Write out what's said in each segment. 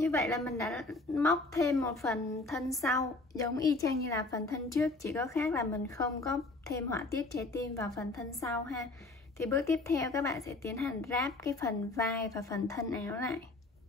như vậy là mình đã móc thêm một phần thân sau, giống y chang như là phần thân trước, chỉ có khác là mình không có thêm họa tiết trái tim vào phần thân sau ha. Thì bước tiếp theo các bạn sẽ tiến hành ráp cái phần vai và phần thân áo lại.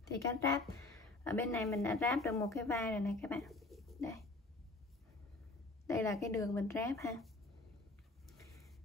Thì cách ráp, ở bên này mình đã ráp được một cái vai rồi này các bạn. Đây. Đây là cái đường mình ráp ha.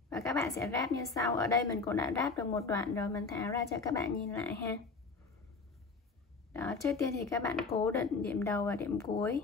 Và các bạn sẽ ráp như sau. Ở đây mình cũng đã ráp được một đoạn rồi, mình tháo ra cho các bạn nhìn lại ha đó, trước tiên thì các bạn cố định điểm đầu và điểm cuối.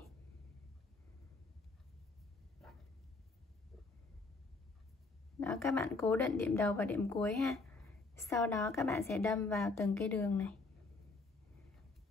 Đó, các bạn cố định điểm đầu và điểm cuối ha. Sau đó các bạn sẽ đâm vào từng cái đường này.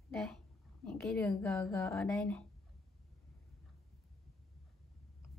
Đây, những cái đường GG ở đây này.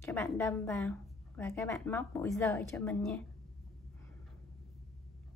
Các bạn đâm vào và các bạn móc mũi rời cho mình nha.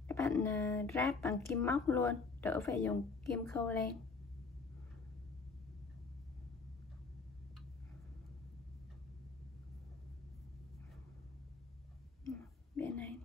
Các bạn à, ráp bằng kim móc luôn, đỡ phải dùng kim khâu len bên này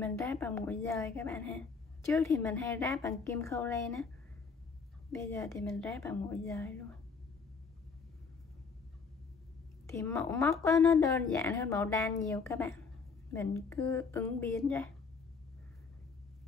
mình ráp bằng mũi dời các bạn ha. Trước thì mình hay ráp bằng kim khâu len á. Bây giờ thì mình ráp bằng mũi dời luôn. Thì mẫu móc đó, nó đơn giản hơn mẫu đan nhiều các bạn. Mình cứ ứng biến ra.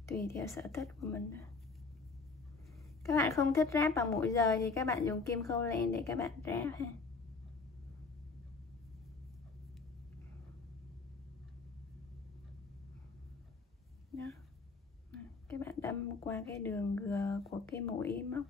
Tùy theo sở thích của mình các bạn không thích ráp bằng mũi dời thì các bạn dùng kim khâu len để các bạn ráp ha đó các bạn đâm qua cái đường G của cái mũi móc.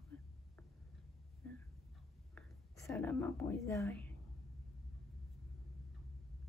Sau đó móc mũi rời.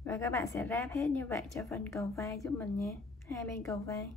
Và các bạn sẽ ráp hết như vậy cho phần cầu vai giúp mình nhé. Hai bên cầu vai.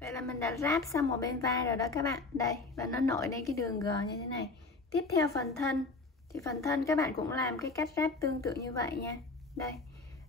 Vậy là mình đã ráp xong một bên vai rồi đó các bạn. Đây, và nó nổi lên cái đường G như thế này. Tiếp theo phần thân. Thì phần thân các bạn cũng làm cái cách ráp tương tự như vậy nha. Đây.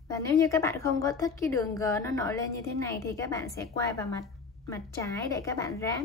Và nếu như các bạn không có thích cái đường G nó nổi lên như thế này thì các bạn sẽ quay vào mặt mặt trái để các bạn ráp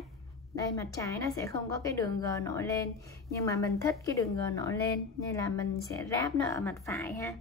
đây, mặt trái nó sẽ không có cái đường G nổi lên, nhưng mà mình thích cái đường G nổi lên, nên là mình sẽ ráp nó ở mặt phải ha.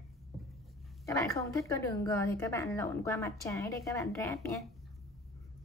Các bạn không thích có đường G thì các bạn lộn qua mặt trái để các bạn ráp nha.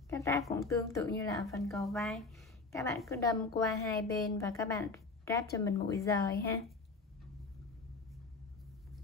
Các ráp cũng tương tự như là ở phần cầu vai. Các bạn cứ đâm qua hai bên và các bạn ráp cho mình mũi rời ha.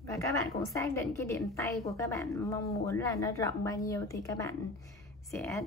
Và các bạn cũng xác định cái điểm tay của các bạn mong muốn là nó rộng bao nhiêu thì các bạn sẽ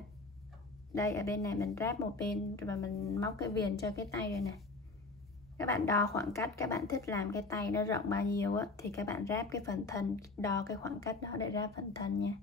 đây, ở bên này mình ráp một bên, và mình móc cái viền cho cái tay đây nè. Các bạn đo khoảng cách, các bạn thích làm cái tay nó rộng bao nhiêu á, thì các bạn ráp cái phần thân, đo cái khoảng cách đó để ráp phần thân nha.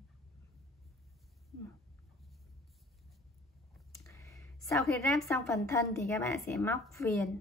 Sau khi ráp xong phần thân thì các bạn sẽ móc viền.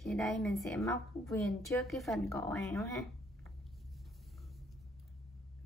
Thì đây, mình sẽ móc viền trước cái phần cổ áo ha.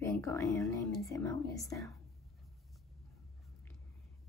Viền cổ áo này mình sẽ móc như sau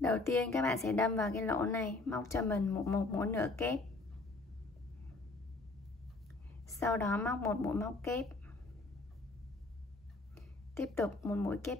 đầu tiên các bạn sẽ đâm vào cái lỗ này, móc cho mình một một mũi nửa kép. Sau đó móc một mũi móc kép. Tiếp tục một mũi kép,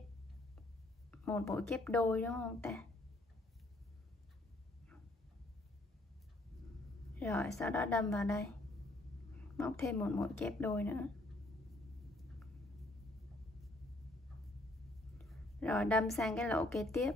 một mũi kép đôi, đúng không ta? Rồi, sau đó đâm vào đây. Móc thêm một mũi kép đôi nữa. Rồi, đâm sang cái lỗ kế tiếp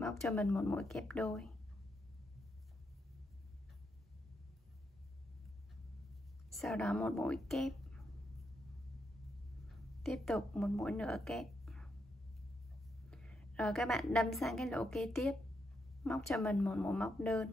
móc cho mình một mũi kép đôi. Sau đó một mũi kép tiếp tục một mũi nữa kép rồi các bạn đâm sang cái lỗ kế tiếp. Móc cho mình một mũi móc đơn.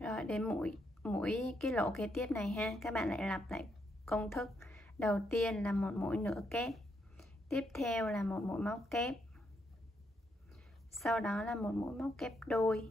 Rồi đến mũi mũi cái lỗ kế tiếp này ha. Các bạn lại lặp lại công thức. Đầu tiên là một mũi nửa kép. Tiếp theo là một mũi móc kép sau đó là một mũi móc kép đôi.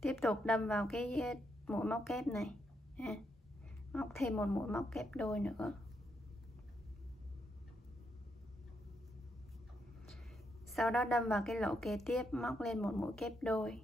Tiếp tục đâm vào cái mũi móc kép này. Ha. móc thêm một mũi móc kép đôi nữa. Sau đó đâm vào cái lỗ kế tiếp, móc lên một mũi kép đôi.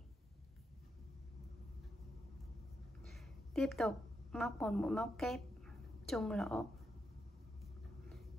Tiếp tục móc một mũi móc kép chung lỗ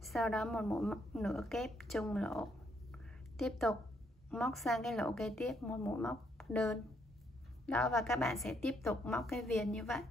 sau đó một mũi móc nửa kép chung lỗ. Tiếp tục móc sang cái lỗ kế tiếp, một mũi móc đơn. Đó, và các bạn sẽ tiếp tục móc cái viền như vậy.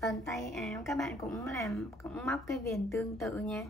Phần tay áo các bạn cũng làm, cũng móc cái viền tương tự nha.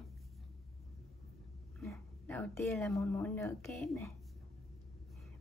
Đầu tiên là một mũi nửa kép này.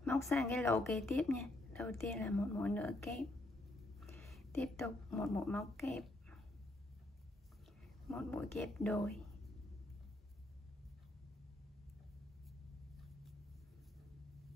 Móc sang cái lỗ kế tiếp nha. Đầu tiên là một mũi nửa kép. Tiếp tục một mũi móc kép một mũi kép đôi.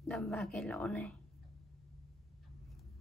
Đâm vào cái lỗ này.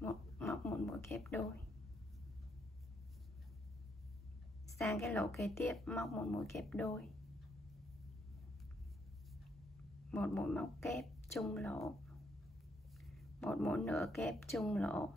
Một, móc một mũi kép đôi. Sang cái lỗ kế tiếp, móc một mũi kép đôi. Một mũi móc kép chung lỗ. Một mũi nửa kép chung lỗ.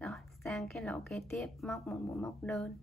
Rồi, sang cái lỗ kế tiếp, móc một mũi móc đơn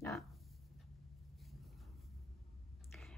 đó.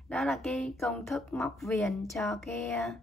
Đó là cái công thức móc viền cho cái ờ,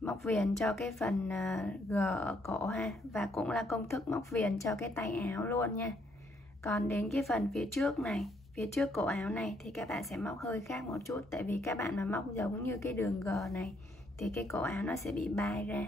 móc viền cho cái phần ờ, g ở cổ ha, và cũng là công thức móc viền cho cái tay áo luôn nha. Còn đến cái phần phía trước này, phía trước cổ áo này thì các bạn sẽ móc hơi khác một chút, tại vì các bạn mà móc giống như cái đường g này thì cái cổ áo nó sẽ bị bay ra.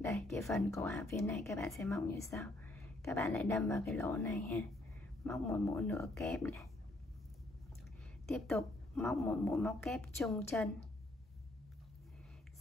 Đây, cái phần cổ áo phía này các bạn sẽ móc như sau. Các bạn lại đâm vào cái lỗ này ha móc một mũi nửa kép này. Tiếp tục, móc một mũi móc kép chung chân.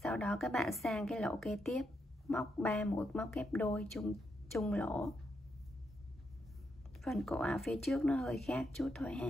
Sau đó các bạn sang cái lỗ kế tiếp, móc 3 mũi móc kép đôi chung chung lỗ. Phần cổ áo phía trước nó hơi khác chút thôi ha.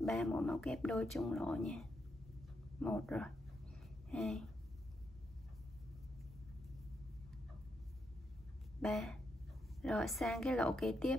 Ba mũi móc kép đôi chung lỗ nha. Một rồi. Hai ba rồi sang cái lỗ kế tiếp.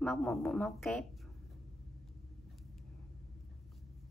Móc một mũi móc kép.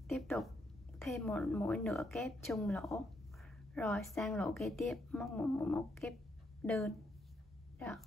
Tiếp tục thêm một mũi nửa kép chung lỗ. Rồi sang lỗ kế tiếp, móc một mũi móc kép đơn. Đó.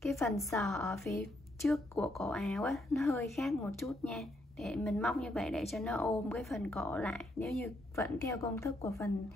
Cái phần sò ở phía trước của cổ áo á, nó hơi khác một chút nha. Để mình móc như vậy để cho nó ôm cái phần cổ lại. Nếu như vẫn theo công thức của phần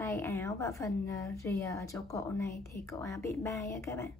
tay áo và phần ờ, rìa ở chỗ cổ này thì cổ áo bị bay á các bạn.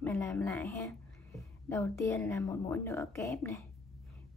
Mình làm lại ha. Đầu tiên là một mũi nửa kép này.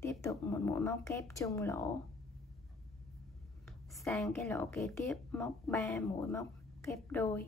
Tiếp tục một mũi móc kép chung lỗ. Sang cái lỗ kế tiếp, móc 3 mũi móc kép đôi.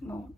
Một.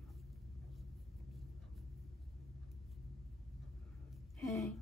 Hai.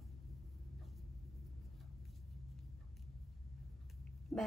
3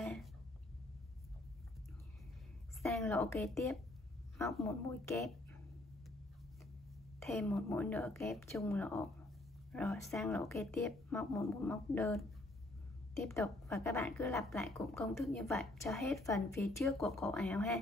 sang lỗ kế tiếp, móc một mũi kép, thêm một mũi nửa kép chung lỗ. Rồi, sang lỗ kế tiếp, móc một mũi móc đơn. Tiếp tục, và các bạn cứ lặp lại cụm công thức như vậy cho hết phần phía trước của cổ áo ha.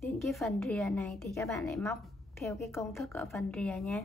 Đến cái phần rìa này thì các bạn lại móc theo cái công thức ở phần rìa nha.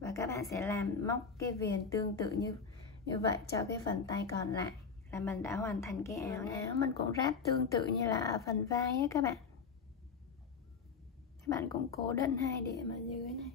Và các bạn sẽ làm, móc cái viền tương tự như như vậy cho cái phần tay còn lại là mình đã hoàn thành cái áo áo mình cũng ráp tương tự như là ở phần vai á các bạn. Các bạn cũng cố định hai điểm ở dưới này.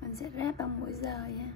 Mình sẽ ráp bằng mũi giờ nha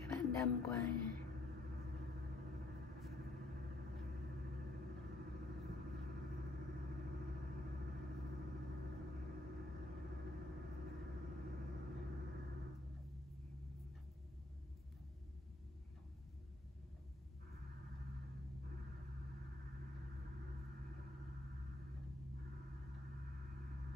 các bạn đâm qua này.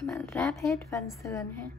Các bạn ráp hết phần sườn ha.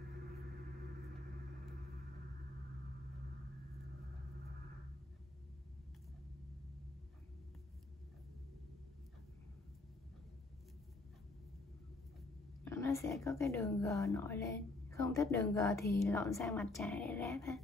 Nó sẽ có cái đường G nổi lên. Không thích đường G thì lộn sang mặt trái để ráp ha.